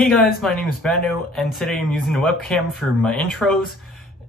Hey guys, my name is Mando, and today I'm using the webcam for my intros.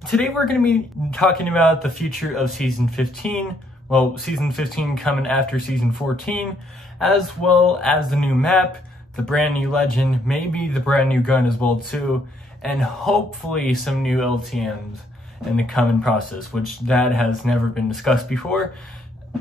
Today we're going to be talking about the future of Season 15, well, Season 15 coming after Season 14, as well as the new map, the brand new legend, maybe the brand new gun as well too, and hopefully some new LTMs in the coming process, which that has never been discussed before.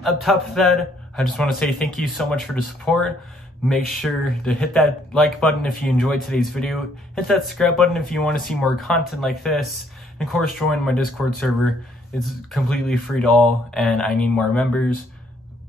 Up top of that, I just want to say thank you so much for the support. Make sure to hit that like button if you enjoyed today's video. Hit that subscribe button if you want to see more content like this. And of course, join my Discord server. It's completely free to all, and I need more members.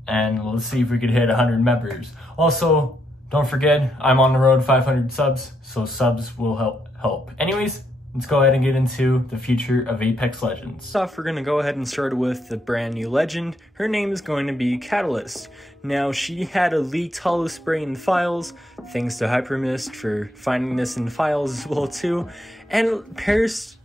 And let's see if we could hit 100 members. Also, don't forget, I'm on the road 500 subs, so subs will help. help. Anyways, let's go ahead and get into the future of Apex Legends. First off, we're going to go ahead and start with the brand new legend. Her name is going to be Catalyst. Now, she had a leaked holo spray in files, thanks to Hypermyst for finding this in files as well too, and appears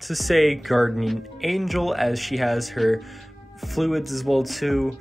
to say Guardian Angel as she has her fluids as well too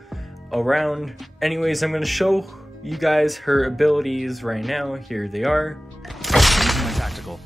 around. Anyways, I'm going to show you guys her abilities right now. Here they are. Using my tactical.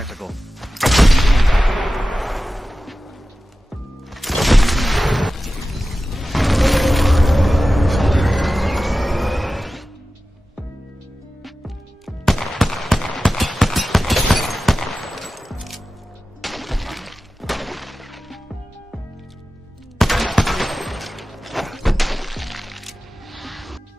Tactical.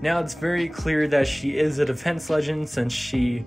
Now it's very clear that she is a defense legend since she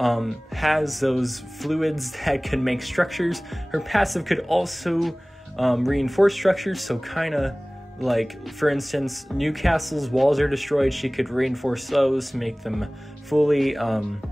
um, has those fluids that can make structures. Her passive could also um, reinforce structures, so kind of like, for instance, Newcastle's walls are destroyed. She could reinforce those to make them fully um,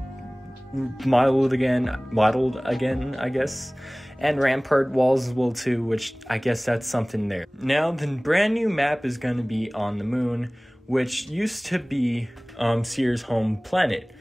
modeled again, modeled again, I guess. And Rampart walls will too, which I guess that's something there. Now the brand new map is going to be on the moon, which used to be um, Seer's home planet.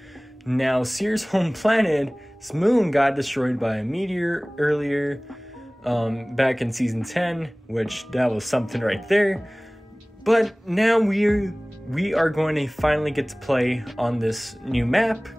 Now, Seer's home planet's moon got destroyed by a meteor earlier um, back in season 10, which that was something right there. But now we're we are going to finally get to play on this new map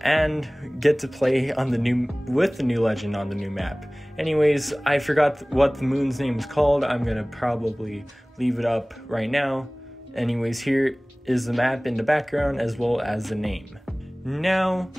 and get to play on the new with the new legend on the new map. Anyways, I forgot what the moon's name was called. I'm gonna probably leave it up right now. Anyways, here is the map in the background as well as the name. Now,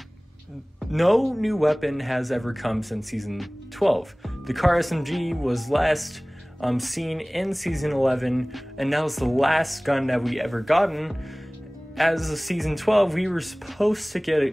no new weapon has ever come since season 12. The car SMG was last um, seen in season 11, and that was the last gun that we ever gotten. As of season 12, we were supposed to get a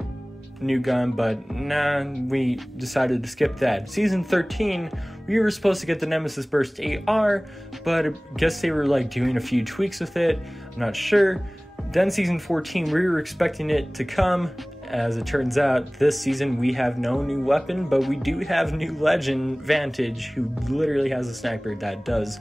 new gun, but nah, we decided to skip that. Season 13, we were supposed to get the Nemesis Burst AR, but I guess they were like doing a few tweaks with it. I'm not sure. Then season 14, we were expecting it to come. As it turns out, this season we have no new weapon, but we do have new legend Vantage, who literally has a sniper that does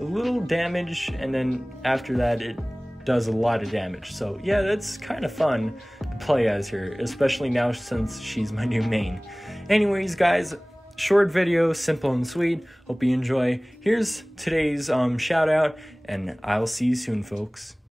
a little damage, and then after that, it does a lot of damage. So yeah, that's kind of fun to play as her, especially now since she's my new main. Anyways, guys, short video, simple and sweet. Hope you enjoy. Here's today's um, shout out, and I'll see you soon, folks.